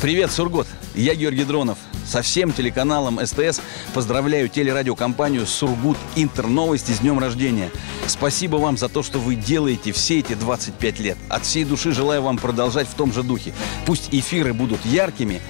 Привет, Сургут! Я Георгий Дронов. Со всем телеканалом СТС поздравляю телерадиокомпанию «Сургут Интерновости» с днем рождения. Спасибо вам за то, что вы делаете все эти 25 лет. От всей души желаю вам продолжать в том же духе. Пусть эфиры будут яркими,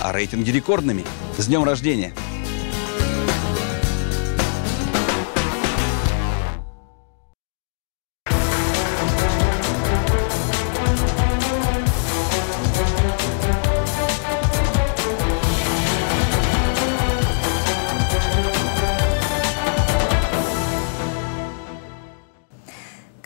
а рейтинги рекордными. С днем рождения!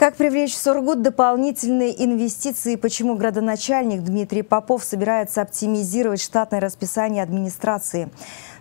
Как привлечь в Сургут дополнительные инвестиции почему градоначальник Дмитрий Попов собирается оптимизировать штатное расписание администрации?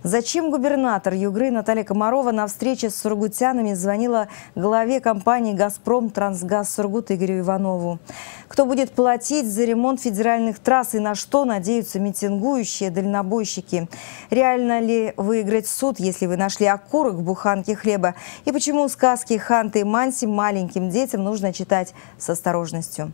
Зачем губернатор Югры Наталья Комарова на встрече с сургутянами звонила главе компании «Газпром Трансгаз Сургут» Игорю Иванову? Кто будет платить за ремонт федеральных трасс и на что надеются митингующие дальнобойщики? Реально ли выиграть суд, если вы нашли окурок в буханке хлеба? И почему сказки Ханты и Манси маленьким детям нужно читать с осторожностью?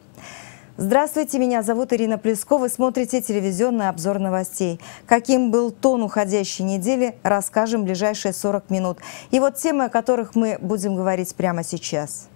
Здравствуйте, меня зовут Ирина Плескова. Вы смотрите телевизионный обзор новостей. Каким был тон уходящей недели, расскажем в ближайшие 40 минут. И вот темы, о которых мы будем говорить прямо сейчас.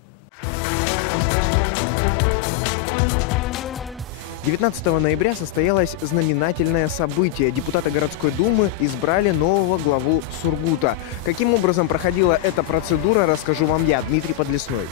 19 ноября состоялось знаменательное событие. Депутаты городской думы избрали нового главу Сургута. Каким образом проходила эта процедура, расскажу вам я, Дмитрий Подлесной.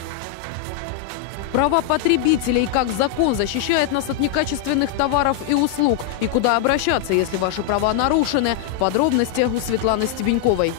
Права потребителей, как закон защищает нас от некачественных товаров и услуг. И куда обращаться, если ваши права нарушены. Подробности у Светланы Стебеньковой.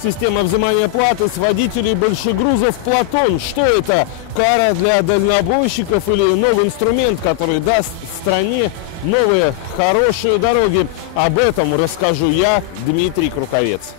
Система взимания платы с водителей большегрузов «Платон». Что это? Кара для дальнобойщиков или новый инструмент, который даст стране новые хорошие дороги? Об этом расскажу я, Дмитрий Круковец.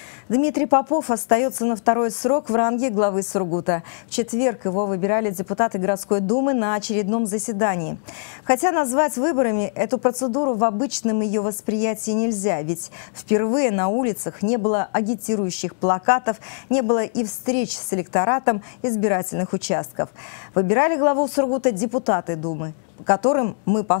Дмитрий Попов остается на второй срок в ранге главы Сургута. В четверг его выбирали депутаты городской думы на очередном заседании. Хотя назвать выборами эту процедуру в обычном ее восприятии нельзя, ведь впервые на улицах не было агитирующих плакатов, не было и встреч с электоратом избирательных участков. Выбирали главу Сургута депутаты думы которым мы, по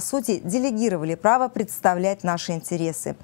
сути, делегировали право представлять наши интересы.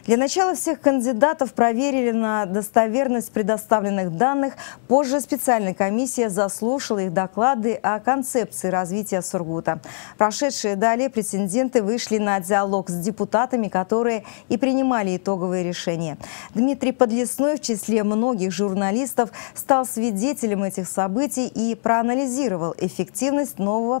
Для начала всех кандидатов проверили на достоверность предоставленных данных. Позже специальная комиссия заслушала их доклады о концепции развития Сургута. Прошедшие далее претенденты вышли на диалог с депутатами, которые и принимали итоговые решения. Дмитрий Подлесной в числе многих журналистов стал свидетелем этих событий и проанализировал эффективность нового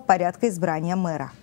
порядка избрания мэра.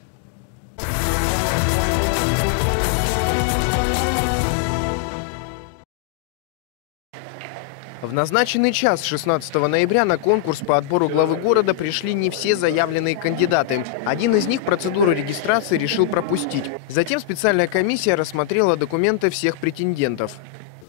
В назначенный час 16 ноября на конкурс по отбору главы города пришли не все заявленные кандидаты. Один из них процедуру регистрации решил пропустить. Затем специальная комиссия рассмотрела документы всех претендентов.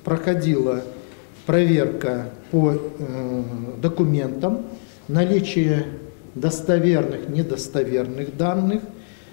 Проходила проверка по э, документам, наличие достоверных, недостоверных данных,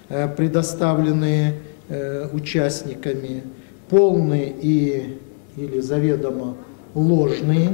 э, предоставленные э, участниками, полные и или заведомо ложные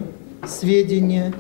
сведения,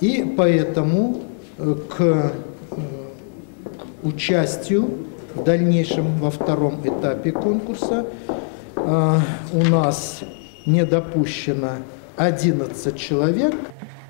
и поэтому э, к э, участию в дальнейшем во втором этапе конкурса э, у нас не допущено 11 человек.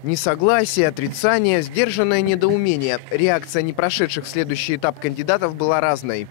Несогласие, отрицание, сдержанное недоумение. Реакция не прошедших в следующий этап кандидатов была разной.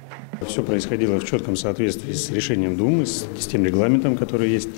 Все происходило в четком соответствии с решением Думы, с тем регламентом, который есть.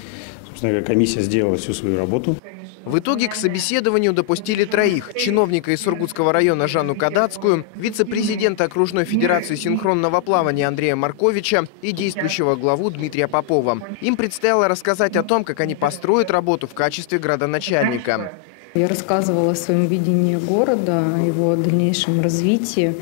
Собственно говоря, комиссия сделала всю свою работу. В итоге к собеседованию допустили троих. Чиновника из Сургутского района Жанну Кадацкую, вице-президента окружной федерации синхронного плавания Андрея Марковича и действующего главу Дмитрия Попова. Им предстояло рассказать о том, как они построят работу в качестве градоначальника. Я рассказывала о своем видении города, о его дальнейшем развитии.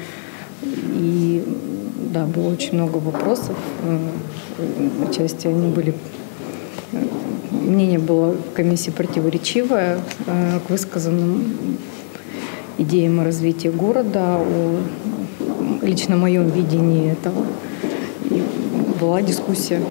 И да, было очень много вопросов. Части они были мнение было в комиссии противоречивое э, к высказанным идеям о развитии города, о лично моем видении этого. И была дискуссия.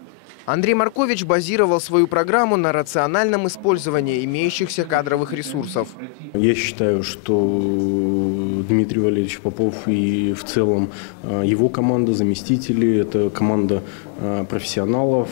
Андрей Маркович базировал свою программу на рациональном использовании имеющихся кадровых ресурсов. Я считаю, что Дмитрий Валерьевич Попов и в целом э, его команда, заместители, это команда э, профессионалов,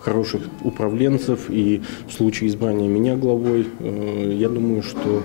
хороших управленцев. И в случае избрания меня главой, я думаю, что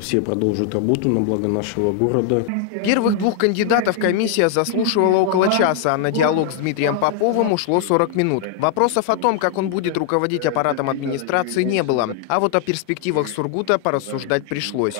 все продолжат работу на благо нашего города. Первых двух кандидатов комиссия заслушивала около часа, а на диалог с Дмитрием Поповым ушло 40 минут. Вопросов о том, как он будет руководить аппаратом администрации, не было. А вот о перспективах Сургута порассуждать пришлось.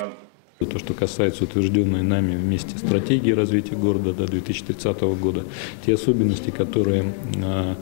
То, что касается утвержденной нами вместе стратегии развития города до 2030 года, те особенности, которые а,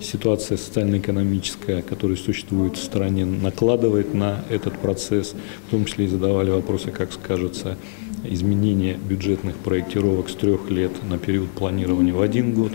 ситуация социально-экономическая, которая существует в стране, накладывает на этот процесс, в том числе и задавали вопросы, как скажется, изменение бюджетных проектировок с трех лет на период планирования в один год.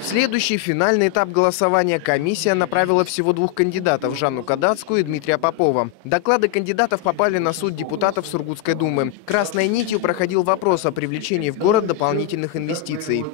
В следующий финальный этап голосования комиссия направила всего двух кандидатов – Жанну Кадацкую и Дмитрия Попова. Доклады кандидатов попали на суд депутатов Сургутской думы. Красной нитью проходил вопрос о привлечении в город дополнительных инвестиций.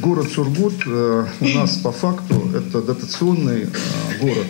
Город Сургут э, у нас по факту это дотационный э, город.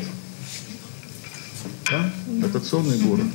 Да? Дотационный город.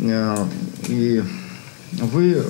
Э, и вы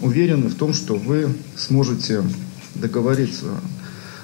уверены в том, что вы сможете договориться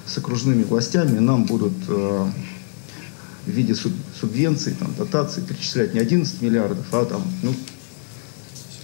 с окружными властями, нам будут э, в виде субвенций, там, дотаций перечислять не 11 миллиардов, а там, ну,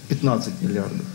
15 миллиардов.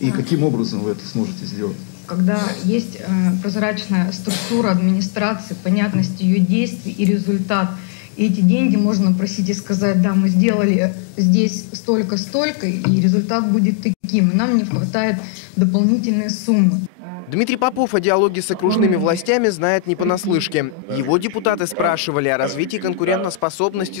И каким образом вы это сможете сделать? Когда есть э, прозрачная структура администрации, понятность ее действий и результат, и эти деньги можно просить и сказать, да, мы сделали здесь столько-столько, и результат будет таким. И нам не хватает дополнительной суммы. Дмитрий Попов о диалоге с окружными властями знает не понаслышке. Его депутаты спрашивали о развитии конкурентоспособности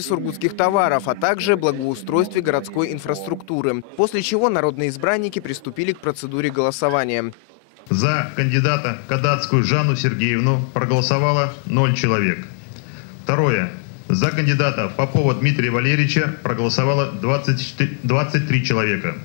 сургутских товаров, а также благоустройстве городской инфраструктуры. После чего народные избранники приступили к процедуре голосования. За кандидата Кадацкую Жанну Сергеевну проголосовало 0 человек. Второе. За кандидата Попова Дмитрия Валерьевича проголосовало 24, 23 человека.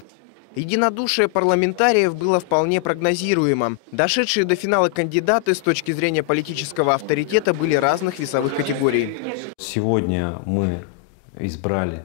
Единодушие парламентариев было вполне прогнозируемо. Дошедшие до финала кандидаты с точки зрения политического авторитета были разных весовых категорий. Сегодня мы избрали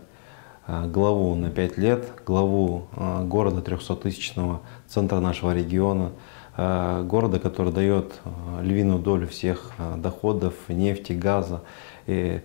а, главу на 5 лет, главу а, города 300-тысячного, центра нашего региона, а, города, который дает львиную долю всех доходов нефти, газа, и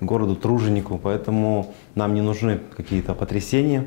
городу труженику. Поэтому нам не нужны какие-то потрясения.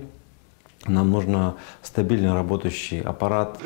Нам нужно стабильно работающий аппарат.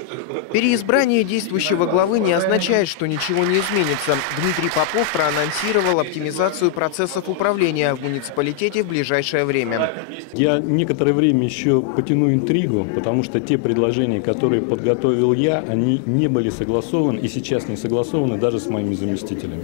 Переизбрание действующего главы не означает, что ничего не изменится. Дмитрий Попов проанонсировал оптимизацию процессов управления в муниципалитете в ближайшее время. Я некоторое время еще потяну интригу, потому что те предложения, которые подготовил я, они не были согласованы и сейчас не согласованы даже с моими заместителями.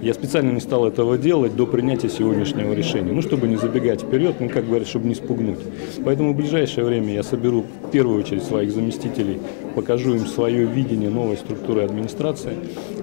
Я специально не стал этого делать до принятия сегодняшнего решения, ну, чтобы не забегать вперед, ну, как говорят, чтобы не спугнуть. Поэтому в ближайшее ближайшее время я соберу в первую очередь своих заместителей, покажу им свое видение новой структуры администрации.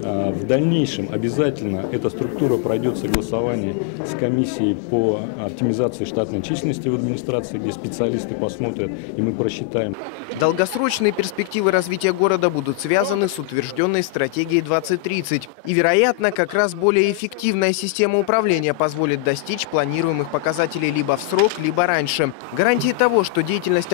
А, в дальнейшем обязательно эта структура пройдет согласование с комиссией по оптимизации штатной численности в администрации, где специалисты посмотрят и мы просчитаем. Долгосрочные перспективы развития города будут связаны с утвержденной стратегией 2030. И, вероятно, как раз более эффективная система управления позволит достичь планируемых показателей либо в срок, либо раньше. Гарантии того, что деятельность деятельность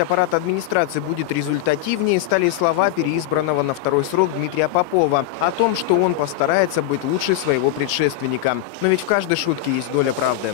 аппарата администрации будет результативнее, стали слова переизбранного на второй срок Дмитрия Попова о том, что он постарается быть лучше своего предшественника. Но ведь в каждой шутке есть доля правды.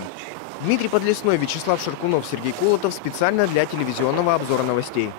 Дмитрий Подлесной, Вячеслав Шаркунов, Сергей Колотов. Специально для телевизионного обзора новостей.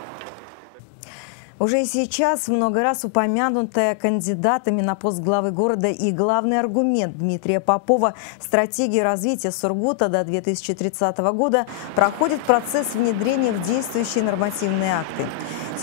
Уже сейчас много раз упомянутая кандидатами на пост главы города и главный аргумент Дмитрия Попова стратегии развития Сургута до 2030 года проходит процесс внедрения в действующие нормативные акты.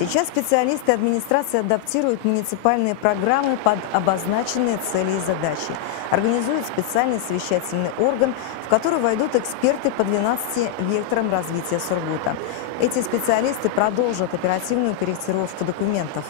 Сейчас специалисты администрации адаптируют муниципальные программы под обозначенные цели и задачи. Организуют специальный совещательный орган, в который войдут эксперты по 12 векторам развития Сургута. Эти специалисты продолжат оперативную корректировку документов.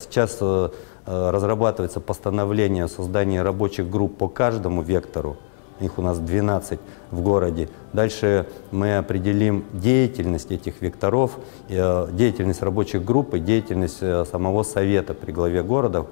Сейчас э, разрабатывается постановление о создании рабочих групп по каждому вектору. Их у нас 12 в городе. Дальше мы определим деятельность этих векторов, э, деятельность рабочих групп и деятельность э, самого совета при главе города.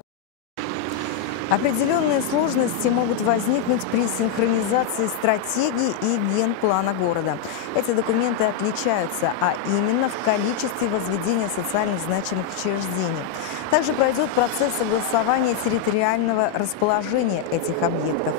Определенные сложности могут возникнуть при синхронизации стратегии и генплана города. Эти документы отличаются, а именно в количестве возведения социально значимых учреждений. Также пройдет процесс согласования территориального расположения этих объектов.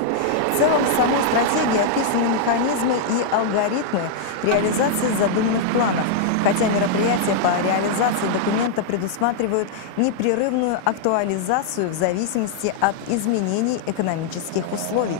В целом в самой стратегии описаны механизмы и алгоритмы реализации задуманных планов – хотя мероприятия по реализации документа предусматривают непрерывную актуализацию в зависимости от изменений экономических условий.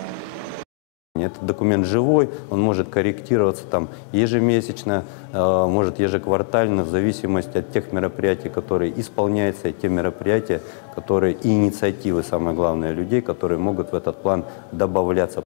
Этот документ живой, он может корректироваться там ежемесячно, э, может ежеквартально, в зависимости от тех мероприятий, которые исполняются, и те мероприятия, которые и инициативы, самое главное, людей, которые могут в этот план добавляться.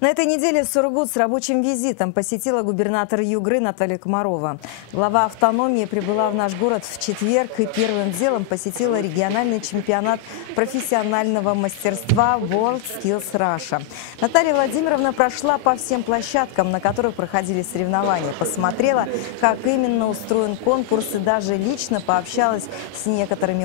На этой неделе Сургут с рабочим визитом посетила губернатор Югры Наталья Комарова. Глава автономии прибыла в наш город в четверг и первым делом посетила региональный чемпионат профессионального мастерства World Skills Russia. Наталья Владимировна прошла по всем площадкам, на которых проходили соревнования, посмотрела, как именно устроен конкурс и даже лично пообщалась с некоторыми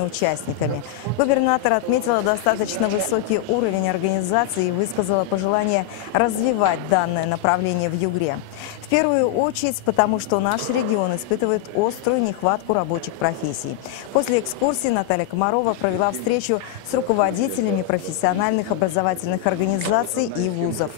участниками. Губернатор отметила достаточно высокий уровень организации и высказала пожелание развивать данное направление в Югре. В первую очередь потому, что наш регион испытывает острую нехватку рабочих профессий. После экскурсии Наталья Комарова провела встречу с руководителями профессиональных образовательных организаций и вузов.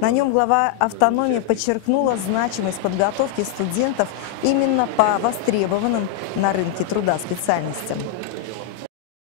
На нем глава автономии подчеркнула значимость подготовки студентов именно по востребованным на рынке труда специальностям.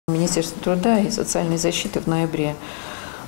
Министерство труда и социальной защиты в ноябре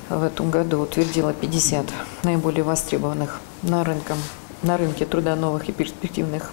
в этом году утвердила 50 наиболее востребованных на, рынке, на рынке труда новых и перспективных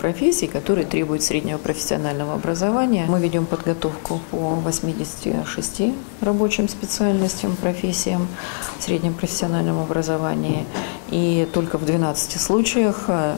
профессий, которые требуют среднего профессионального образования. Мы ведем подготовку по 86 рабочим специальностям, профессиям в среднем профессиональном образовании. И только в 12 случаях э,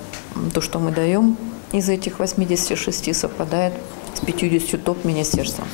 то, что мы даем из этих 86, совпадает с 50 топ-министерством.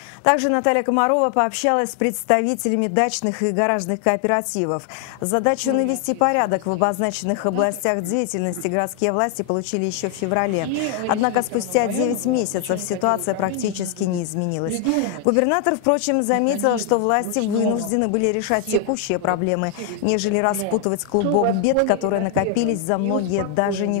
Также Наталья Комарова пообщалась с представителями дачных и гаражных кооперативов. Задачу навести порядок в обозначенных областях деятельности городские власти получили еще в феврале. Однако спустя 9 месяцев ситуация практически не изменилась. Губернатор, впрочем, заметил, что власти вынуждены были решать текущие проблемы, нежели распутывать клубок бед, которые накопились за многие даже не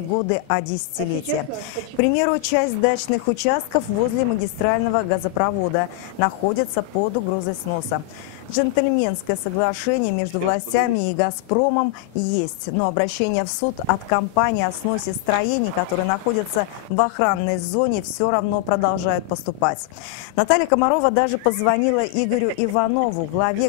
годы, а десятилетия. К примеру, часть дачных участков возле магистрального газопровода – находятся под угрозой сноса. Джентльменское соглашение между властями и «Газпромом» есть, но обращение в суд от компании о сносе строений, которые находятся в охранной зоне, все равно продолжают поступать. Наталья Комарова даже позвонила Игорю Иванову, главе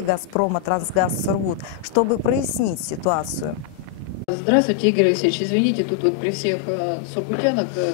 «Газпрома» «Трансгаз Сургут», чтобы прояснить ситуацию. Здравствуйте, Игорь Алексеевич. Извините, тут вот при всех э, сургутянах э,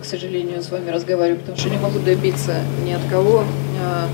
к сожалению, с вами разговариваю, потому что не могу добиться ни от кого а,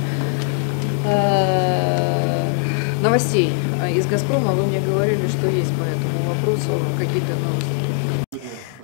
а, новостей из «Газпрома». Вы мне говорили, что есть по этому вопросу какие-то новости.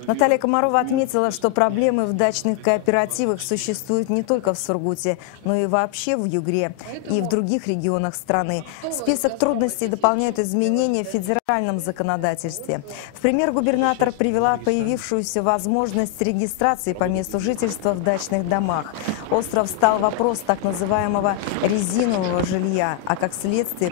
Наталья Комарова отметила, что проблемы в дачных кооперативах существуют не только в Сургуте, но и вообще в Югре и в других регионах страны. Список трудностей дополняют изменения в федеральном законодательстве. В пример губернатор привела появившуюся возможность регистрации по месту жительства в дачных домах. Остров стал вопрос так называемого резинового жилья, а как следствие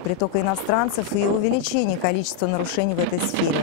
притока иностранцев и увеличения количества нарушений в этой сфере.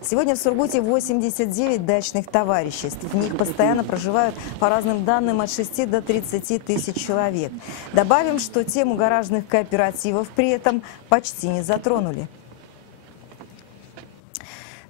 Сегодня в Сургуте 89 дачных товариществ. В них постоянно проживают, по разным данным, от 6 до 30 тысяч человек. Добавим, что тему гаражных кооперативов при этом почти не затронули.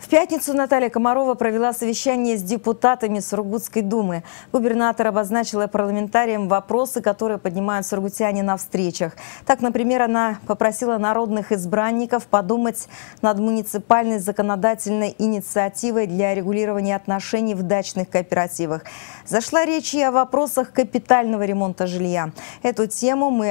В пятницу Наталья Комарова провела совещание с депутатами Сургутской думы. Губернатор обозначила парламентариям вопросы, которые поднимают сургутяне на встречах. Так, например, она попросила народных избранников подумать над муниципальной законодательной инициативой для регулирования отношений в дачных кооперативах. Зашла речь и о вопросах капитального ремонта жилья. Эту тему мы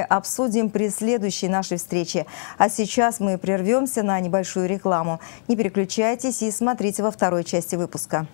обсудим при следующей нашей встрече. А сейчас мы прервемся на небольшую рекламу. Не переключайтесь и смотрите во второй части выпуска.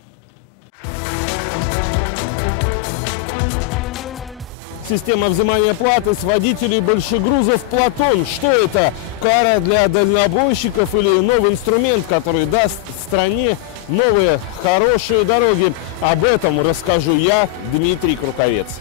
Система взимания платы с водителей большегрузов «Платон». Что это? Кара для дальнобойщиков или новый инструмент, который даст стране новые хорошие дороги. Об этом расскажу я, Дмитрий Круковец.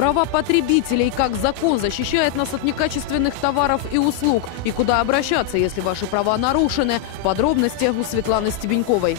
Права потребителей, как закон защищает нас от некачественных товаров и услуг, и куда обращаться, если ваши права нарушены. Подробности у Светланы Стебеньковой.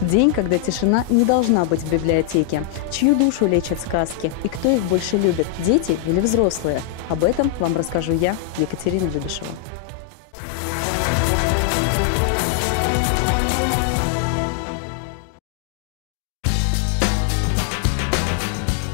День, когда тишина не должна быть в библиотеке. Чью душу лечат сказки? И кто их больше любит, дети или взрослые? Об этом вам расскажу я, Екатерина Любишева.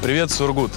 Привет, Сургут!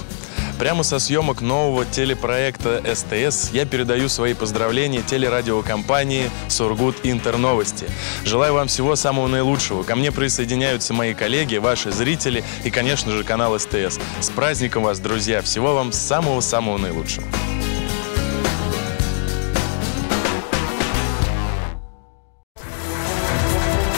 Прямо со съемок нового телепроекта СТС я передаю свои поздравления телерадиокомпании «Сургут Интерновости». Желаю вам всего самого наилучшего. Ко мне присоединяются мои коллеги, ваши зрители и, конечно же, канал СТС. С праздником вас, друзья! Всего вам самого-самого наилучшего.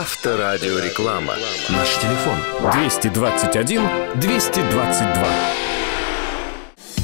Авторадиореклама. Наш телефон 221 222.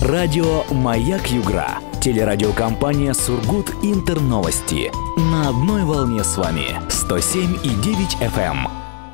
Радио «Маяк Югра». Телерадиокомпания «Сургут Интерновости». На одной волне с вами. 107,9 FM.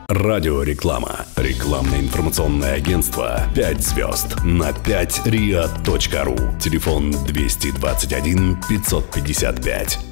Радиореклама. Рекламно-информационное агентство «5 звезд» на 5 риа.ру. Телефон 221 555.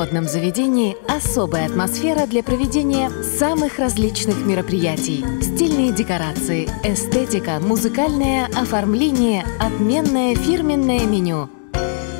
Модном заведении особая атмосфера для проведения самых различных мероприятий. Стильные декорации, эстетика, музыкальное оформление, отменное фирменное меню.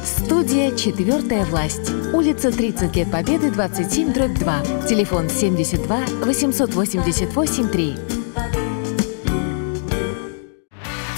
Студия «Четвертая власть». Улица 30 лет Победы, 27, дробь 2. Телефон 72 888 3.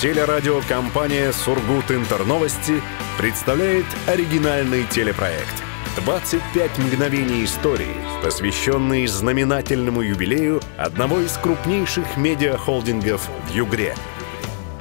Телерадиокомпания «Сургут Интерновости» представляет оригинальный телепроект 25 мгновений истории, посвященные знаменательному юбилею одного из крупнейших медиахолдингов в Югре.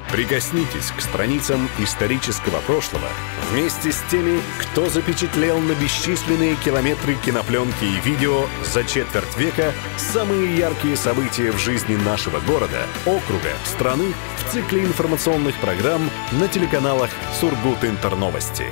Прикоснитесь к страницам исторического прошлого вместе с теми, кто запечатлел на бесчисленные километры кинопленки и видео за четверть века самые яркие события в жизни нашего города, округа, страны в цикле информационных программ на телеканалах «Сургут Интерновости».